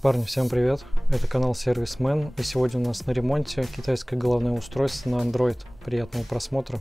Парни, всем привет! Это канал Сервисмен, и сегодня у нас на ремонте китайское головное устройство на Android. Приятного просмотра!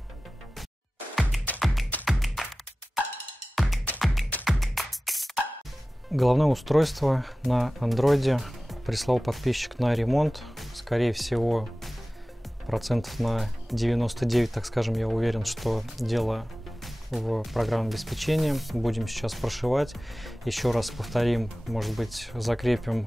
Головное устройство на Android прислал подписчик на ремонт. Скорее всего, процентов на 99, так скажем, я уверен, что дело в программном обеспечении. Будем сейчас прошивать. Еще раз повторим, может быть, закрепим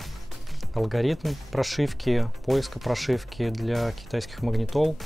алгоритм прошивки, поиска прошивки для китайских магнитол.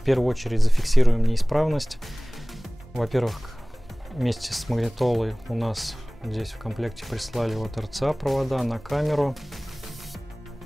В первую очередь зафиксируем неисправность. Во-первых, вместе с магнитолой у нас здесь в комплекте прислали вот RCA провода на камеру,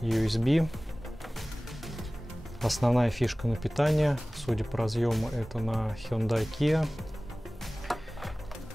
USB. Основная фишка на питание, судя по разъему, это на Hyundai Kia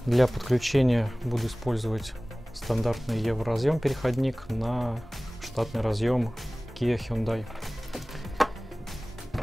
для подключения буду использовать стандартный евроразъем переходник на штатный разъем Kia Hyundai.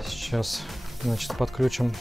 Сейчас значит, подключим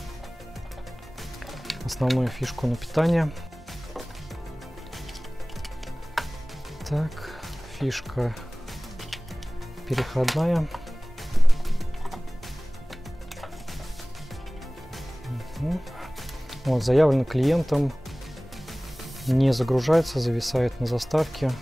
основную фишку на питание. Так, фишка переходная. Угу. Вот, заявлено клиентом не загружается, зависает на заставке,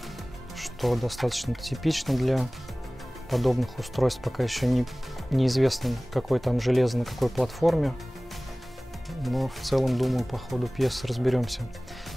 что достаточно типично для подобных устройств. Пока еще не, неизвестно, какой там железо на какой платформе. Но в целом, думаю, по ходу пьесы разберемся.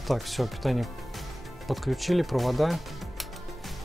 Так, все, питание подключили, провода,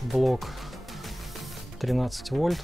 блок 13 вольт.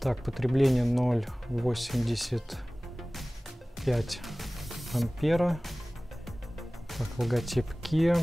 Так, потребление 0,85 ампера. Так, логотип Kia,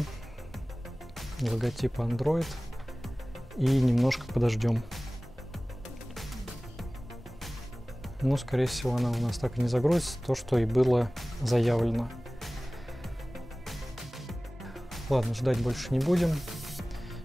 логотип Android. И немножко подождем. Но, скорее всего, она у нас так и не загрузится, то, что и было заявлено. Ладно, ждать больше не будем.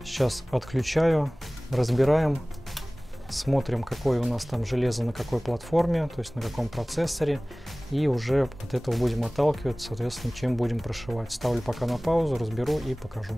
Сейчас отключаю, разбираем, смотрим, какое у нас там железо на какой платформе, то есть на каком процессоре, и уже от этого будем отталкиваться, соответственно, чем будем прошивать. Ставлю пока на паузу, разберу и покажу.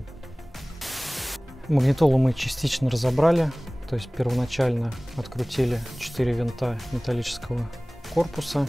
Магнитолу мы частично разобрали, то есть первоначально открутили 4 винта металлического корпуса,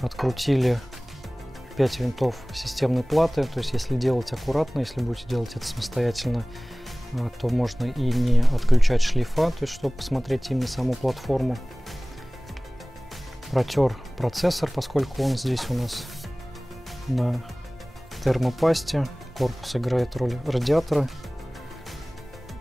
открутили 5 винтов системной платы, то есть если делать аккуратно, если будете делать это самостоятельно, то можно и не отключать шлейфа, то есть чтобы посмотреть именно саму платформу. Протер процессор, поскольку он здесь у нас на термопасте. Корпус играет роль радиатора.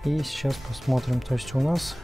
И сейчас посмотрим, то есть у нас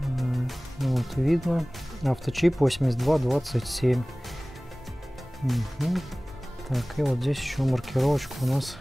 э, вот видно авточип 8227 угу. так и вот здесь еще маркировочка у нас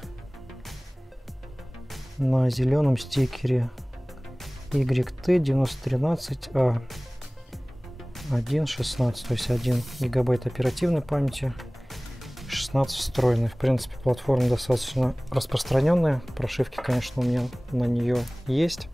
на зеленом стикере YT9013A 1.16, то есть 1 гигабайт оперативной памяти, 16 встроенной. В принципе, платформа достаточно распространенная. Прошивки, конечно, у меня на нее есть.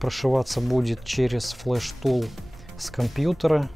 Прошиваться будет через Tool с компьютера.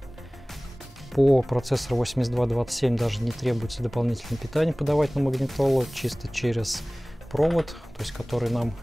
По процессору 8227 даже не требуется дополнительное питание подавать на магнитолу, чисто через провод, то есть который нам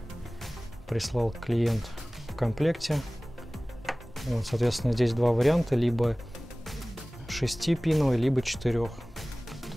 прислал клиент в комплекте. Вот, соответственно, здесь два варианта, либо 6-пиновый, либо 4. То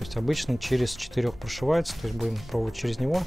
есть обычно через 4 прошивается, то есть будем пробовать через него.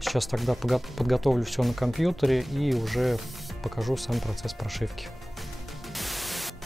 Сейчас тогда подготовлю все на компьютере и уже покажу сам процесс прошивки.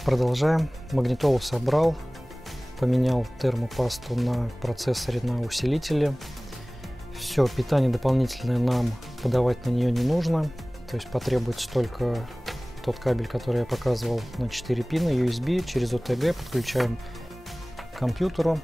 Продолжаем. Магнитолу собрал, поменял термопасту на процессоре на усилителе. Все, питание дополнительное нам подавать на нее не нужно. То есть потребуется только тот кабель, который я показывал на 4 пина USB через OTG подключаем к компьютеру.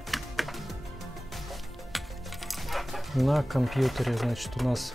На компьютере, значит, у нас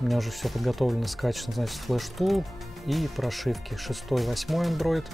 у меня уже все подготовлено, скачано, значит, Tool и прошивки 6, 8 Android.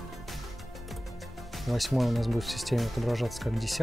8 у нас будет в системе отображаться как 10.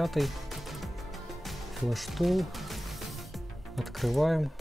Flash Tool. Открываем.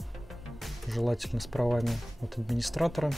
Желательно с правами от администратора.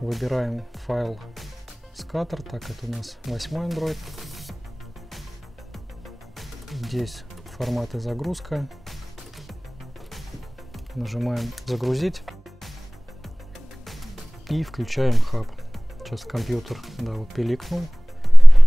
Выбираем файл scatter, так это у нас 8 Android. Здесь формат и загрузка. Нажимаем «Загрузить» и включаем хаб. Сейчас компьютер да, вот пиликнул.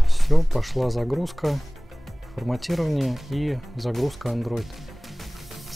Все, пошла загрузка, форматирование и загрузка Android.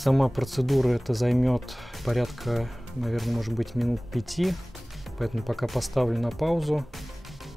Сама процедура это займет порядка, наверное, может быть минут 5, поэтому пока поставлю на паузу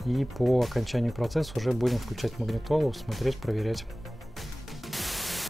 и по окончанию процесса уже будем включать магнитолу, смотреть, проверять.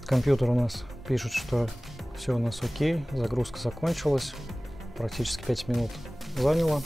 Компьютер у нас пишет, что все у нас окей, загрузка закончилась, практически 5 минут заняло.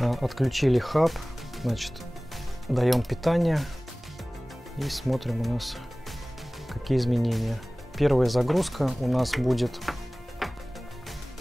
А, отключили хаб, значит, даем питание и смотрим у нас какие изменения. Первая загрузка у нас будет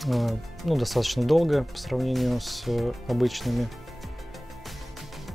э, ну, достаточно долгая по сравнению с э, обычными.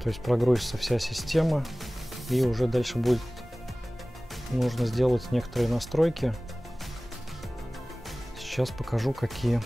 То есть прогрузится вся система и уже дальше будет нужно сделать некоторые настройки. Сейчас покажу какие.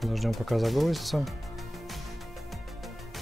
Подождем пока загрузится.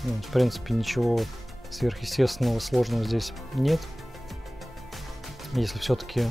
Ну, в принципе ничего сверхъестественного сложного здесь нет. Если все-таки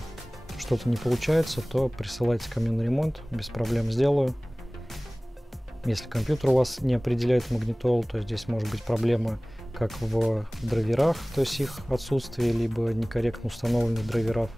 что-то не получается, то присылайте ко мне на ремонт, без проблем сделаю. Если компьютер у вас не определяет магнитолу, то здесь может быть проблема как в драйверах, то есть их отсутствие, либо некорректно установленных драйверах,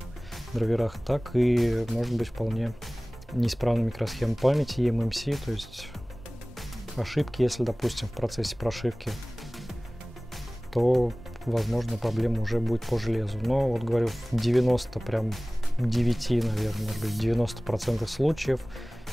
драйверах, так и может быть вполне неисправная микросхема памяти eMMC, то есть ошибки, если, допустим, в процессе прошивки, то, возможно, проблема уже будет по железу. Но, вот говорю, в 90, прям 9, наверное, может быть, 90% случаев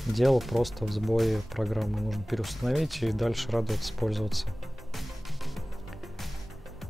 дело просто в сбое программы. Нужно переустановить и дальше радоваться пользоваться.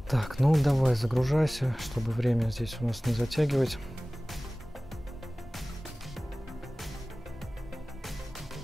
Так, ну давай загружайся, чтобы время здесь у нас не затягивать.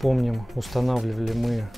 Помним, устанавливали мы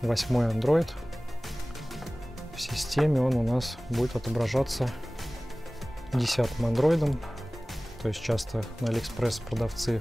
восьмой Android. В системе он у нас будет отображаться десятым Android'ом то есть часто на Алиэкспресс продавцы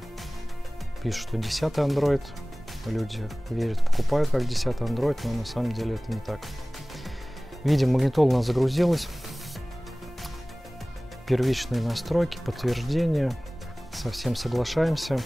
пишут, что 10 Android. Люди верят, покупают как 10 Android, но на самом деле это не так. Видим, магнитола у нас загрузилась. Первичные настройки, подтверждение. Со всем соглашаемся.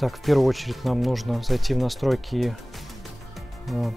Так, в первую очередь нам нужно зайти в настройки э,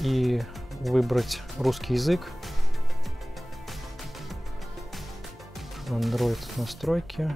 и выбрать русский язык. Android настройки.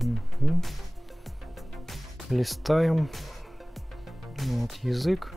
Угу. Листаем. Вот язык.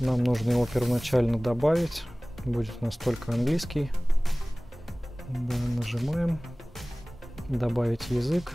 Нам нужно его первоначально добавить. Будет у нас только английский. Да, нажимаем. Добавить язык.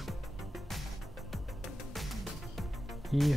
И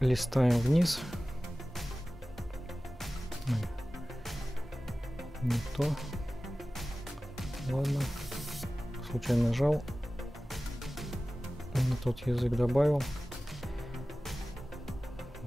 листаем вниз. Не то. Ладно. Случайно нажал. Не тот язык добавил.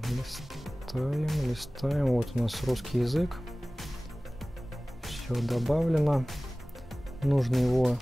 Листаем, листаем. Вот у нас русский язык. Все добавлено. Нужно его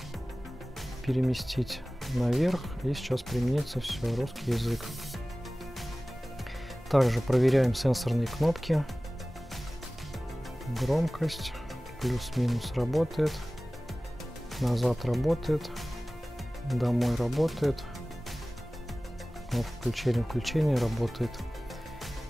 переместить наверх. И сейчас применится все, русский язык. Также проверяем сенсорные кнопки. Громкость плюс-минус работает назад работает, домой работает, кнопка включения включения работает.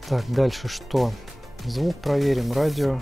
Так, дальше что? Звук проверим, радио.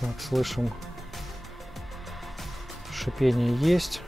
Так, слышим, шипение есть.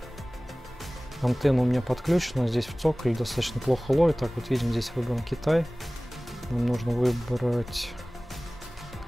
Антенна у меня подключена, здесь в цоколе достаточно плохо ловит. Так, вот видим, здесь выбран Китай. Нам нужно выбрать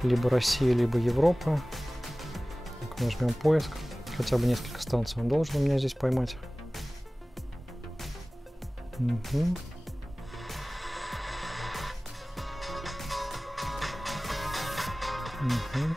либо Россия, либо Европа. Так, нажмем поиск. Хотя бы несколько станций он должен у меня здесь поймать. Угу. Угу.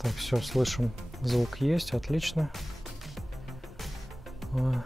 Так, все, слышим, звук есть, отлично. А,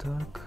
так.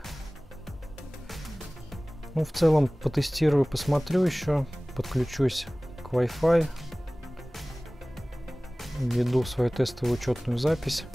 Ну, в целом, потестирую, посмотрю еще, подключусь к Wi-Fi введу свою тестовую учетную запись,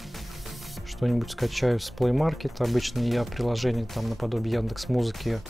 что-нибудь скачаю с Play Market. Обычно я приложение там наподобие Яндекс Музыки,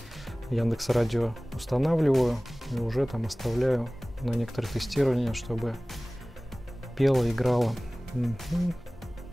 Яндекс Радио устанавливаю и уже там оставляю на некоторые тестирования, чтобы пело, играло. Мгм.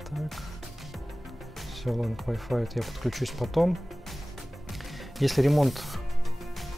Так. Все, ладно, Wi-Fi это я подключусь потом. Если ремонт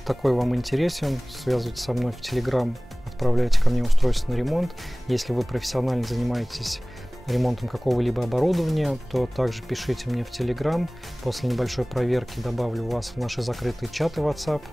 такой вам интересен, связывайтесь со мной в Telegram, отправляйте ко мне устройство на ремонт. Если вы профессионально занимаетесь ремонтом какого-либо оборудования, то также пишите мне в Telegram. После небольшой проверки добавлю вас в наши закрытые чаты WhatsApp.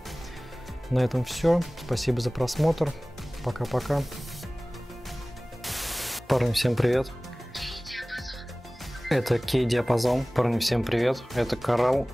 На этом все. Спасибо за просмотр. Пока-пока. Парни, всем привет. Это кей-диапазон. Парни, всем привет. Это коралл.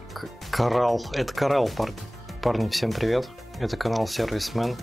Коралл. Это коралл, парни. Парни, всем привет. Это канал Сервисмен.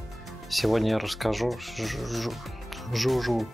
Сегодня я расскажу. Жу- жу- Жужу.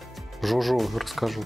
Жужу расскажу.